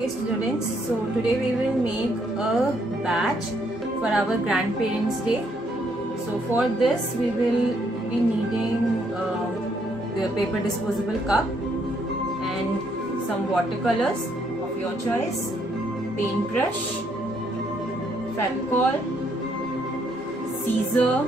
Okay students, so today we will make a batch for our grandparents day. So for this we will be needing uh, the paper disposable cup and some watercolors of your choice, paintbrush, Fevicol, scissor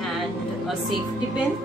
and a safety pin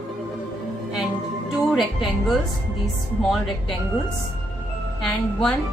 and two rectangles, these small rectangles and one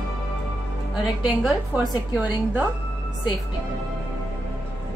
rectangle for securing the safety.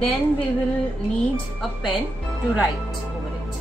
Then we will need a pen to write over it.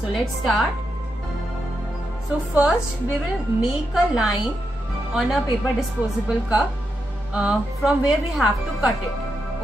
So let's start. So first we will make a line on a paper disposable cup uh, from where we have to cut it.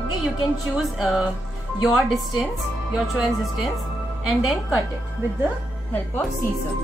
Okay, you can choose uh, your distance, your choice distance and then cut it with the help of scissors.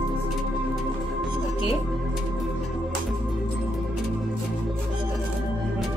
Okay.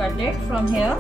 Cut it from here.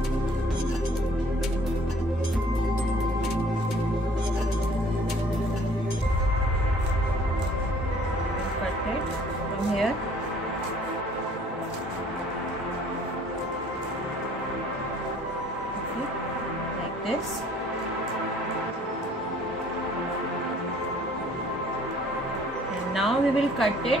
And now we will cut it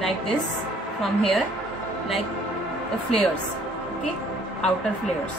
like this from here like the flares okay? Outer flares.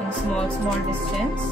In small small distance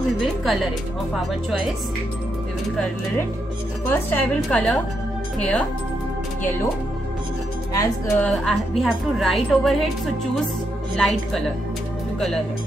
we will color it of our choice. We will color it. First i will color here yellow. As uh, I- we have to write over it so choose light color to color it.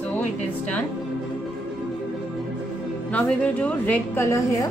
So it is done now we will do red color here.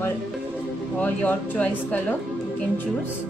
Or, or your choice color you can choose.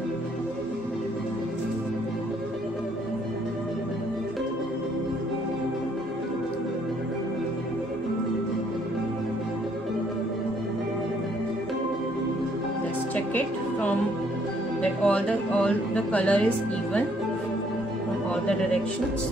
Just check it from that all the all the color is even from all the directions.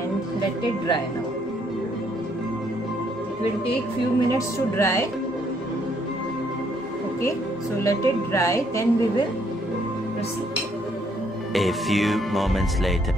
And let it dry now will take few minutes to dry. Okay so let it dry. Then we will proceed. A few moments later.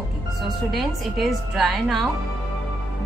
okay so students it is dry now.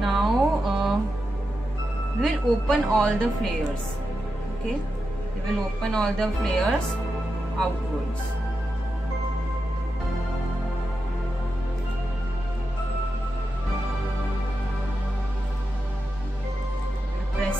Now uh, we will open all the flares. Okay we will open all the flares outwards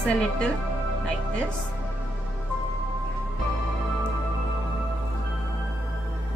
a little like this.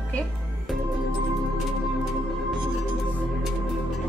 Okay.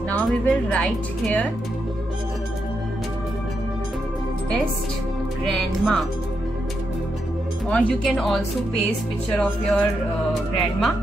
Now we will write here best grandma. Or you can also paste picture of your uh, grandma.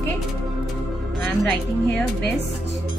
Okay. I am writing here best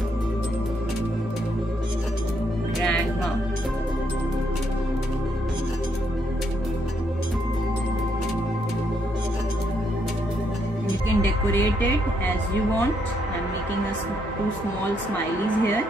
decorate it as you want. I'm making a two small smileys here.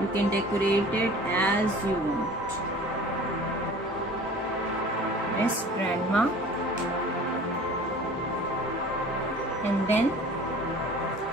You can decorate it as you want. Yes grandma. And then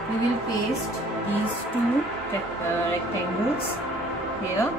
we will paste these two uh, rectangles here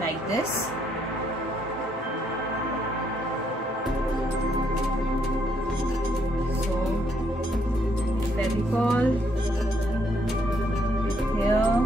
like this Fevicol is here.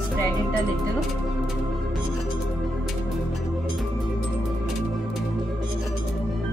Spread it a little.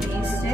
Paste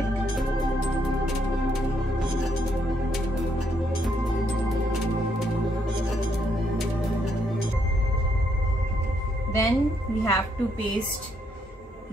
then we have to paste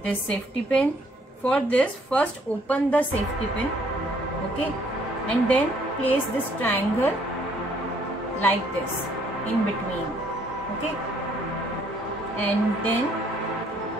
this safety pin. For this first open the safety pin okay? And then place this triangle like this in between okay? And then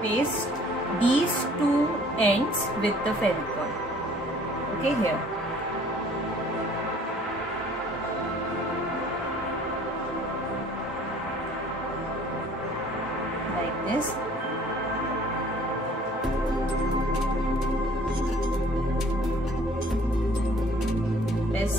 paste these two ends with the Fevicol okay here. Like this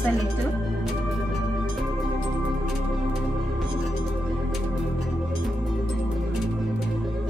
a little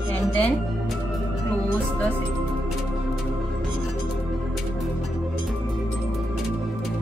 and then close the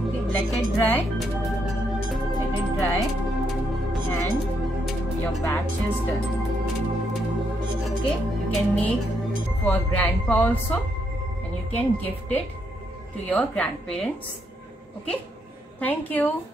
okay, let it dry. Let it dry. And your batch is done. Okay? You can make for grandpa also. And you can gift it to your grandparents. Okay thank you